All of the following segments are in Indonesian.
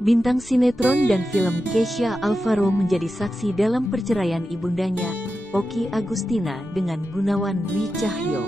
Bintang sinetron dan film Keisha Alvaro menjadi saksi dalam perceraian ibundanya, Oki Agustina dengan Gunawan Dwi Cahyo.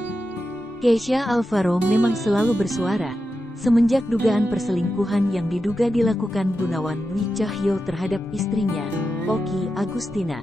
Keisha Alvaro memang selalu bersuara, semenjak dugaan perselingkuhan yang diduga dilakukan Gunawan Dwi Cahyo terhadap istrinya, Oki Agustina.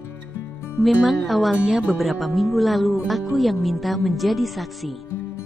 Memang awalnya beberapa minggu lalu aku yang minta menjadi saksi.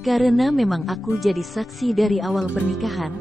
Karena memang aku jadi saksi dari awal pernikahan,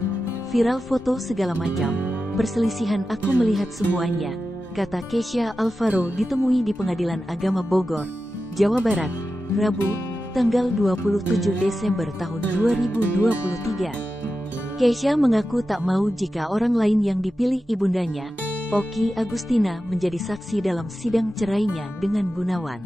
viral foto segala macam, perselisihan aku melihat semuanya, kata Keisha Alvaro ditemui di Pengadilan Agama Bogor, Jawa Barat, Rabu, tanggal 27 Desember tahun 2023. Keisha mengaku tak mau jika orang lain yang dipilih ibundanya, Oki Agustina menjadi saksi dalam sidang cerainya dengan Gunawan.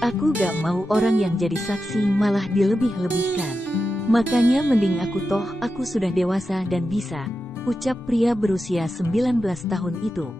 Aku gak mau orang yang jadi saksi malah dilebih-lebihkan. Makanya mending aku toh aku sudah dewasa dan bisa, ucap pria berusia 19 tahun itu.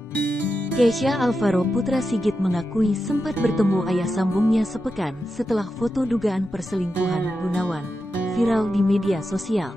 Keisha Alvaro Putra Sigit mengakui sempat bertemu ayah sambungnya sepekan setelah foto dugaan perselingkuhan Gunawan viral di media sosial.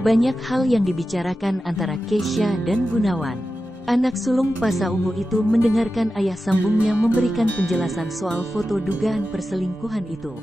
Banyak hal yang dibicarakan antara Keisha dan Gunawan. Anak sulung Pasa Ungu itu mendengarkan ayah sambungnya memberikan penjelasan soal foto dugaan perselingkuhan itu.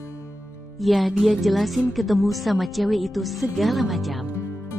Ya dia jelasin ketemu sama cewek itu segala macam.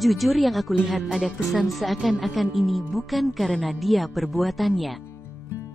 Jujur yang aku lihat ada kesan seakan-akan ini bukan karena dia perbuatannya.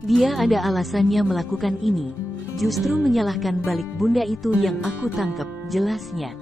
Dia ada alasannya melakukan ini, justru menyalahkan balik bunda itu yang aku tangkap, jelasnya.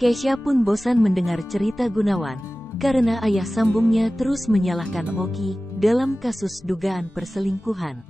Keisha pun bosan mendengar cerita Gunawan, karena ayah sambungnya terus menyalahkan Oki dalam kasus dugaan perselingkuhan.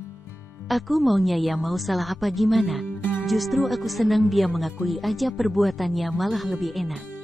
Aku maunya ya mau salah apa gimana, justru aku senang dia mengakui aja perbuatannya malah lebih enak.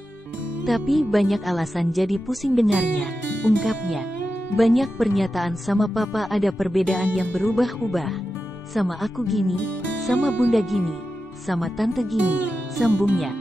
Tapi banyak alasan jadi pusing dengarnya, ungkapnya. Banyak pernyataan sama papa ada perbedaan yang berubah-ubah. Sama aku gini, sama bunda gini, sama tante gini, sambungnya.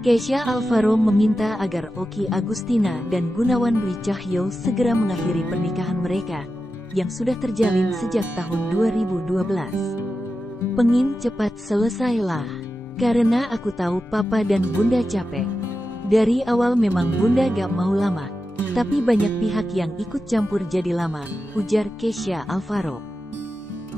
Keisha Alvaro meminta agar Oki Agustina dan Gunawan Dwi Cahyo segera mengakhiri pernikahan mereka, yang sudah terjalin sejak tahun 2012. Pengin cepat selesailah, karena aku tahu papa dan bunda capek. Dari awal memang bunda gak mau lama, tapi banyak pihak yang ikut campur jadi lama, ujar Keisha Alvaro.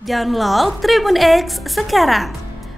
Download Tribun X sekarang.